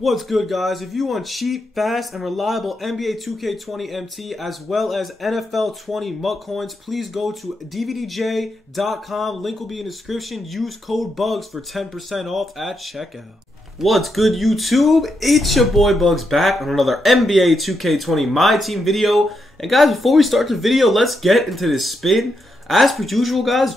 What's good, guys? If you want cheap, fast, and reliable NBA 2K20 MT as well as NFL 20 MUT coins, please go to DVDJ.com. Link will be in the description. Use code BUGS for 10% off at checkout. What's good, YouTube? It's your boy Bugz back on another NBA 2K20 My Team video. And guys, before we start the video, let's get into this spin. As per usual, guys,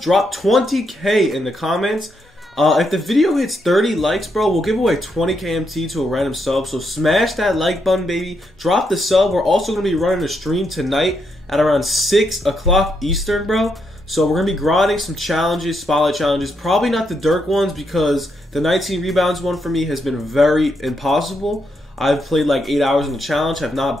drop 20k in the comments. Uh, if the video hits 30 likes, bro, we'll give away 20 KMT to a random sub. So smash that like button, baby. Drop the sub. We're also going to be running a stream tonight at around 6 o'clock Eastern, bro. So we're going to be grinding some challenges, spotlight challenges. Probably not the Dirk ones because the 19 rebounds one for me has been very impossible. I've played like 8 hours in the challenge, have not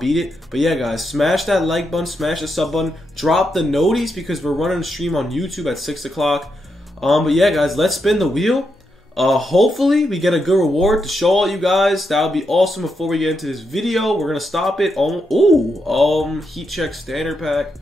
beat it. But yeah, guys, smash that like button, smash the sub button. Drop the noties because we're running a stream on YouTube at 6 o'clock. Um, but yeah, guys, let's spin the wheel. Uh, hopefully, we get a good reward to show all you guys. That would be awesome before we get into this video. We're going to stop it. Oh, ooh, um, heat check standard pack.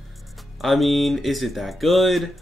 I mean, is it that good?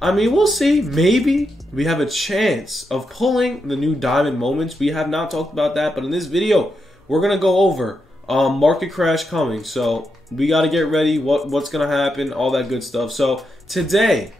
I mean, we'll see. Maybe we have a chance of pulling the new diamond moments. We have not talked about that, but in this video, we're going to go over um, market crash coming. So we got to get ready. What What's going to happen? All that good stuff. So today,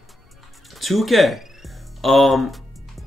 2K um,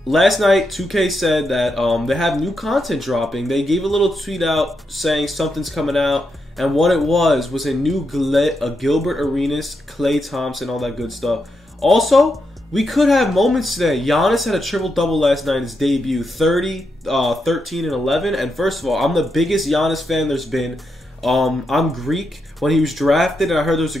last night, 2K said that um, they have new content dropping. They gave a little tweet out saying something's coming out, and what it was was a new Gle- a Gilbert Arenas, Klay Thompson, all that good stuff. Also, we could have moments today. Giannis had a triple double last night in his debut 30, uh, 13, and 11. And first of all, I'm the biggest Giannis fan there's been. Um, I'm Greek. When he was drafted, and I heard there was a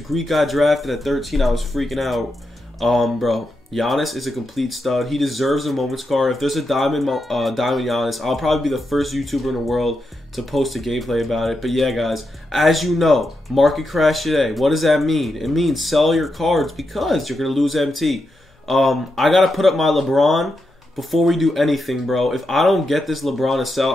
Greek guy drafted at 13, I was freaking out. Um, bro, Giannis is a complete stud. He deserves a moments card. If there's a diamond, uh, diamond Giannis, I'll probably be the first YouTuber in the world to post a gameplay about it. But yeah, guys, as you know, market crash today. What does that mean? It means sell your cards because you're gonna lose MT. Um, I gotta put up my LeBron before we do anything, bro. If I don't get this LeBron to sell,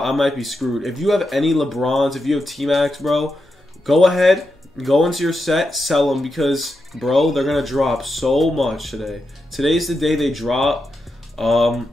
I might be screwed. If you have any LeBrons, if you have T Max, bro, go ahead, go into your set, sell them because, bro, they're gonna drop so much today. Today's the day they drop. Um,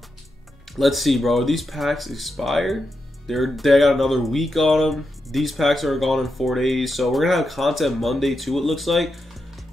let's see, bro. These packs expired? They're they got another week on them. These packs are gone in four days, so we're gonna have content Monday too. It looks like,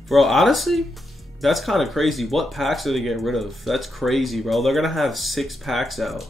bro. Honestly, that's kind of crazy. What packs are they get rid of? That's crazy, bro. They're gonna have six packs out.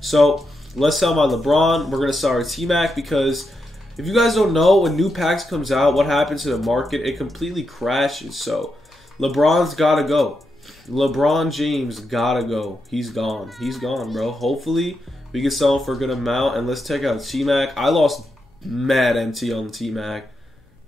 So let's sell my LeBron. We're gonna sell our T Mac because if you guys don't know, when new packs comes out, what happens to the market? It completely crashes. So LeBron's gotta go. LeBron James gotta go. He's gone. He's gone, bro. Hopefully we can sell him for a good amount. And let's check out T Mac. I lost mad MT on T Mac.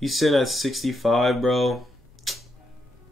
He's sitting at 65, bro.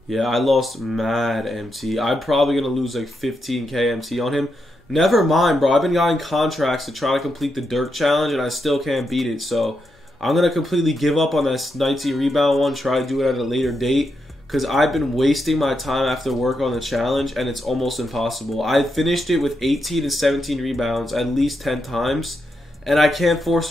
Yeah, I lost mad MT. I'm probably gonna lose like 15k MT on him. Never mind, bro. I've been getting contracts to try to complete the Dirk challenge, and I still can't beat it. So I'm gonna completely give up on this 19 rebound one. Try to do it at a later date because I've been wasting my time after work on the challenge and it's almost impossible. I finished it with 18 and 17 rebounds at least 10 times and I can't force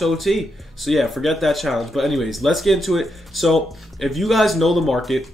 OT. So yeah, forget that challenge. But anyways, let's get into it. So if you guys know the market,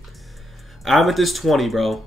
I'm at this 20, bro.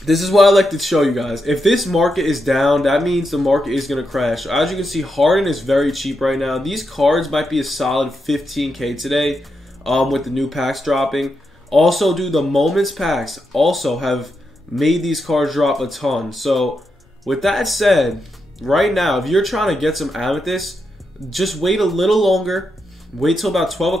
This is what I like to show you guys. If this market is down, that means the market is going to crash. As you can see, Harden is very cheap right now. These cards might be a solid 15k today um, with the new packs dropping. Also, do the moments packs also have made these cards drop a ton. So, with that said, right now, if you're trying to get some amethyst, just wait a little longer. Wait till about 12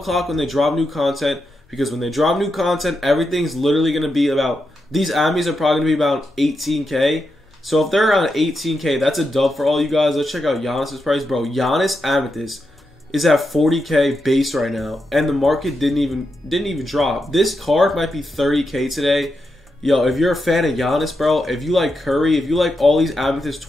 o'clock when they drop new content. Because when they drop new content, everything's literally going to be about. These amis are probably going to be about 18k. So if they're around 18k, that's a dub for all you guys. Let's check out Giannis's price, bro. Giannis Amethyst is at 40k base right now, and the market didn't even didn't even drop. This card might be 30k today. Yo, if you're a fan of Giannis, bro, if you like Curry, if you like all these Amethyst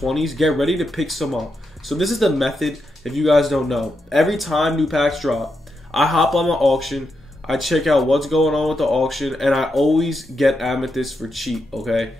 20s, get ready to pick some up. So this is the method. If you guys don't know, every time new packs drop, I hop on my auction. I check out what's going on with the auction, and I always get Amethyst for cheap. Okay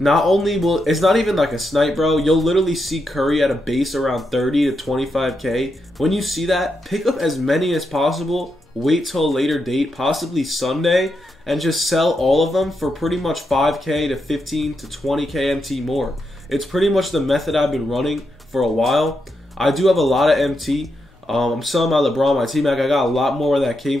not only will it's not even like a snipe, bro. You'll literally see Curry at a base around 30 to 25k. When you see that, pick up as many as possible. Wait till a later date, possibly Sunday, and just sell all of them for pretty much 5k to 15 to 20k MT more. It's pretty much the method I've been running for a while. I do have a lot of MT. Um, I'm selling my LeBron, my T Mac. I got a lot more that came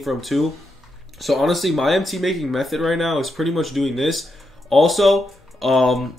from too. So honestly, my MT making method right now is pretty much doing this. Also, um,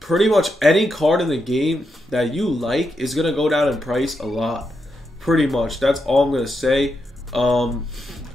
pretty much any card in the game that you like is gonna go down in price a lot. Pretty much. That's all I'm gonna say. Um,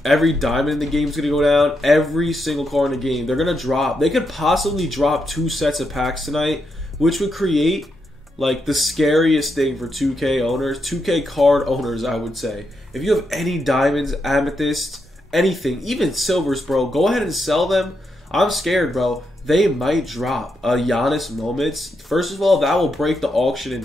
every diamond in the game is gonna go down. Every single card in the game, they're gonna drop. They could possibly drop two sets of packs tonight, which would create like the scariest thing for 2K owners, 2K card owners, I would say. If you have any diamonds, amethysts, anything, even silvers, bro, go ahead and sell them. I'm scared, bro. They might drop a Giannis moments. First of all, that will break the auction in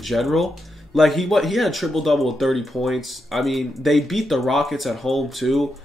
general. Like he what he had triple double with 30 points. I mean, they beat the Rockets at home too.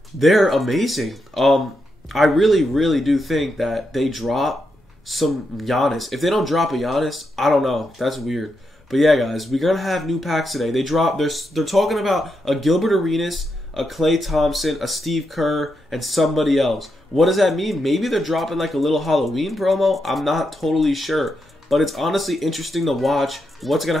They're amazing. Um, I really, really do think that they drop some Giannis. If they don't drop a Giannis, I don't know. That's weird. But yeah, guys, we're gonna have new packs today. They drop. They're they're talking about a Gilbert Arenas, a Klay Thompson, a Steve Kerr, and somebody else. What does that mean? Maybe they're dropping like a little Halloween promo. I'm not totally sure, but it's honestly interesting to watch what's gonna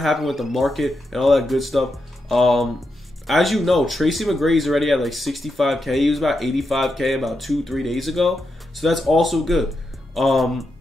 happen with the market and all that good stuff. Um, as you know, Tracy McGrady's already at like 65k. He was about 85k about two, three days ago, so that's also good. Um,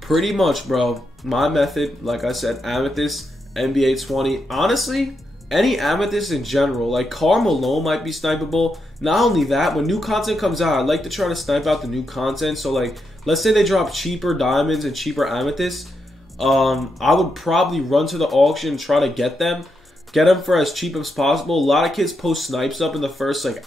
pretty much, bro. My method, like I said, Amethyst, NBA 20. Honestly, any Amethyst in general, like Karl Malone might be snipeable. Not only that, when new content comes out, I like to try to snipe out the new content. So, like, let's say they drop cheaper diamonds and cheaper amethysts. Um, I would probably run to the auction and try to get them. Get them for as cheap as possible. A lot of kids post snipes up in the first like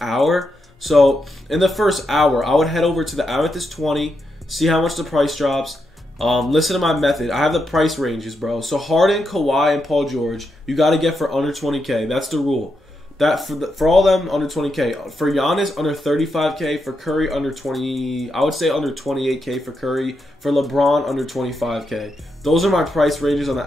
hour. So in the first hour, I would head over to the Amethyst 20, see how much the price drops, um, listen to my method. I have the price ranges, bro. So Harden, Kawhi, and Paul George, you got to get for under 20k. That's the rule. That for the, for all them under 20k. For Giannis under 35k. For Curry under 20. I would say under 28k for Curry. For LeBron under 25k. Those are my price ranges on the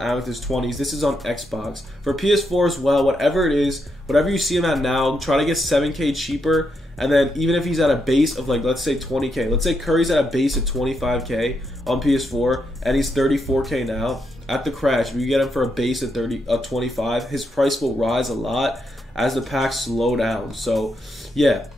Amethyst 20s. This is on Xbox. For PS4 as well, whatever it is, whatever you see them at now, try to get 7k cheaper and then even if he's at a base of like let's say 20k, let's say Curry's at a base of 25k on PS4 and he's 34k now. At the crash, if you get him for a base of 30 of 25, his price will rise a lot as the packs slow down. So, yeah.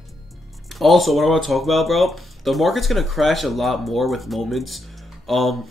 Also, what I want to talk about, bro, the market's gonna crash a lot more with moments. Um,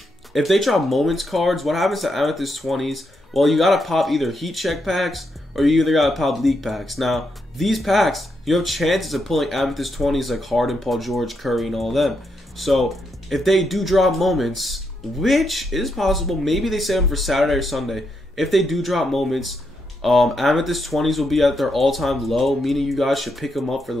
if they drop moments cards, what happens to Amethyst 20s? Well, you gotta pop either heat check packs or you either gotta pop league packs. Now, these packs, you have chances of pulling Amethyst 20s like Harden, Paul George, Curry, and all them. So, if they do drop moments, which is possible, maybe they save them for Saturday or Sunday. If they do drop moments, um, Amethyst 20s will be at their all time low, meaning you guys should pick them up for the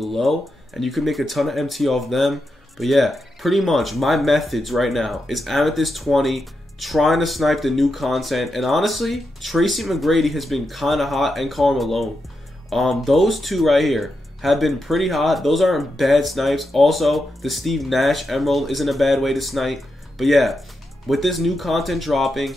low, and you can make a ton of MT off them. But yeah, pretty much my methods right now is Amethyst 20, trying to snipe the new content. And honestly, Tracy McGrady has been kind of hot and Malone. Um, those two right here have been pretty hot. Those aren't bad snipes. Also, the Steve Nash Emerald isn't a bad way to snipe. But yeah, with this new content dropping,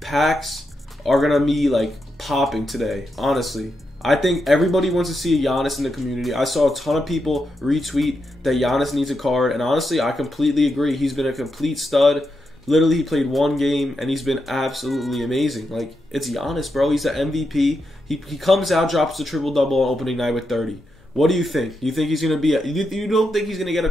packs are gonna be like popping today. Honestly, I think everybody wants to see Giannis in the community. I saw a ton of people retweet that Giannis needs a card, and honestly, I completely agree. He's been a complete stud. Literally, he played one game and he's been absolutely amazing. Like, it's Giannis, bro. He's the MVP. He, he comes out, drops the triple double on opening night with 30. What do you think? You think he's gonna be? A, you, you don't think he's gonna get a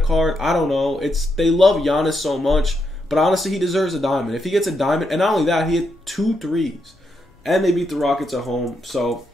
card? I don't know. It's they love Giannis so much, but honestly, he deserves a diamond. If he gets a diamond, and not only that, he hit two threes, and they beat the Rockets at home. So,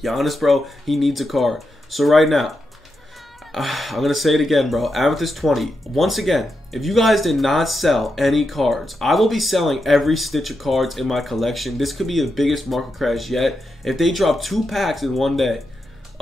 Giannis, bro, he needs a card. So right now, I'm gonna say it again, bro. Amethyst 20. Once again, if you guys did not sell any cards, I will be selling every stitch of cards in my collection. This could be the biggest market crash yet. If they drop two packs in one day,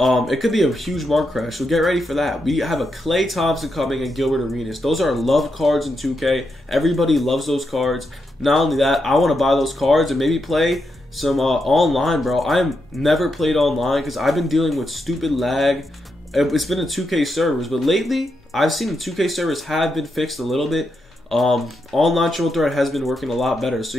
um, it could be a huge market crash. So get ready for that. We have a Klay Thompson coming and Gilbert Arenas. Those are loved cards in 2K. Everybody loves those cards. Not only that, I want to buy those cards and maybe play some uh, online, bro. I've never played online because I've been dealing with stupid lag it's been a 2K servers, but lately I've seen the 2K servers have been fixed a little bit. Um, online triple threat has been working a lot better. So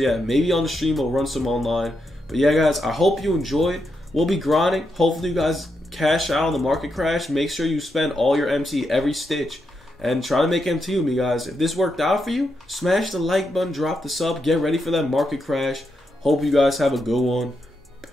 yeah, maybe on the stream we'll run some online. But yeah, guys, I hope you enjoyed. We'll be grinding. Hopefully, you guys cash out on the market crash. Make sure you spend all your MT every stitch. And try to make MT with me, guys. If this worked out for you, smash the like button, drop the sub, get ready for that market crash. Hope you guys have a good one.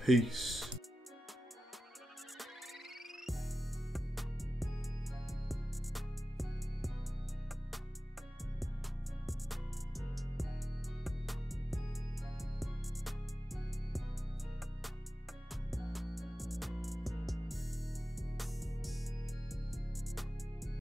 Peace.